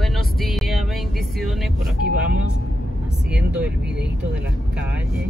buenos días, bendiciones. Por aquí vamos haciendo el videito de las calles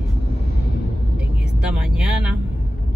en esta mañana.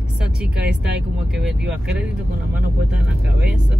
Esa chica está ahí como que vendió a crédito con la mano puesta en la cabeza.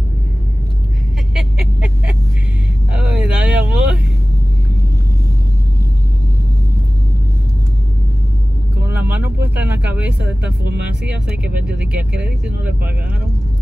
A ver, mi amor. Con la mano puesta en la cabeza de esta forma así, así que vendió de que a crédito y no le pagaron.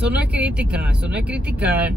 Eso no es crítica, eso no es criticar.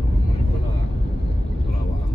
Vamos a ir por la, por abajo,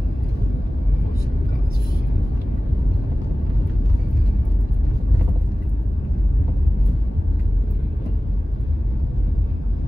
por si acaso.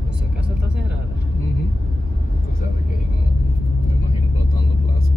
Por si acaso está cerrada. Tú sabes que ahí no, me imagino que no están dando plazo.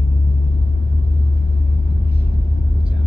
Ya.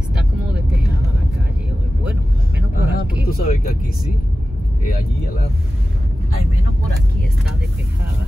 Está como despejada la calle hoy. Bueno, al menos por Que aquí sí, eh, allí al lado. Al menos por aquí está despejada.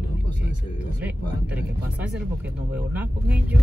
No, pues, Entonces, Vamos a tener que pasárselo porque no veo nada con ellos.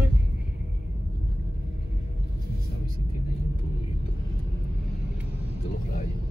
Sí, sabes si tiene ahí un poquito de los rayos.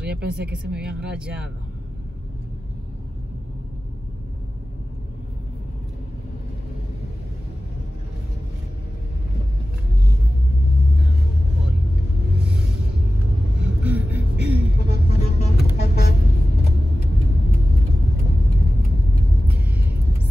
Los otros días pensé que se me habían rayado.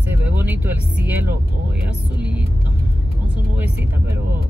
Se ve bonito el cielo hoy azulito, con su nubecita, pero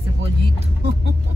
ser bonito.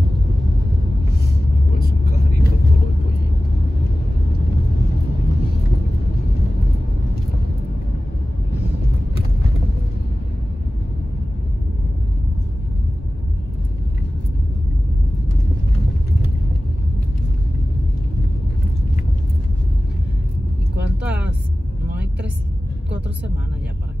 cuatro semanas ya para acá.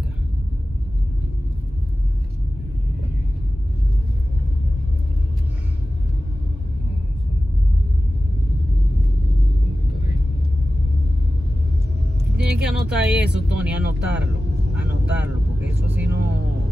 Tienes que anotar eso, Tony, anotarlo. Anotarlo, porque eso así no.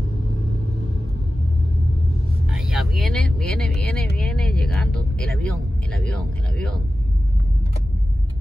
Allá viene, viene, viene, viene, llegando el avión, el avión, el avión.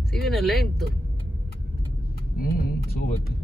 Sí viene lento. Mm, súbete.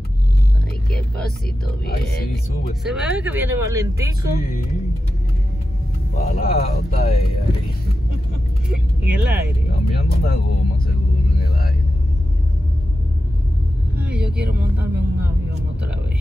Ay, qué pasito viene. Ay, sí, sube. Se ve que viene valentico Sí. Para la está ella ahí. en el aire. Cambiando una goma seguro en el aire. Ay, yo quiero montarme en un avión otra vez.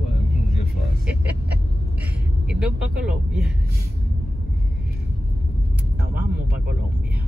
Bueno, qué fácil. Y no para Colombia. No, vamos para Colombia.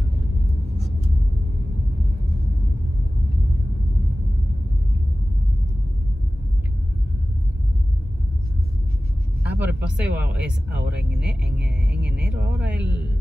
Ah, pero el paseo es ahora en enero, en, en enero ahora el...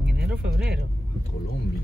En enero, febrero. Colombia.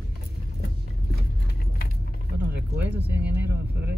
Bueno, recuerdo si en enero o en febrero.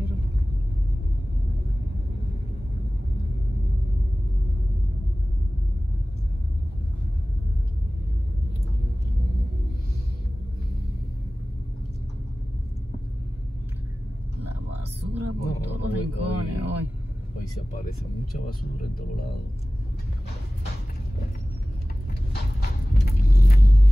Aparece mucha basura en lados.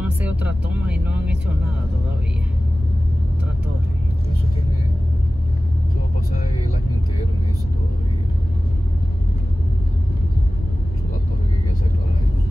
Van a hacer otra toma y no han hecho nada todavía. Otra torre. Eso tiene. Eso va a pasar el año entero en eso todavía. Eso es la torre que hay que hacer para ellos.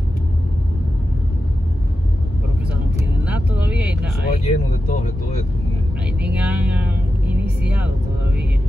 Pero esa no tiene nada todavía y Eso nada. va lleno de torres, todo esto. Ahí ni han ah, iniciado todavía.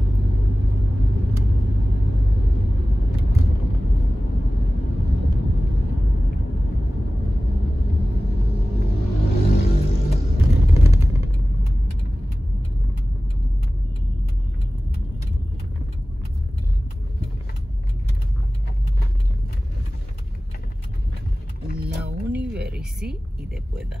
Sí y después da.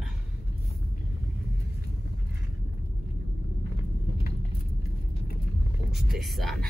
Usted sana.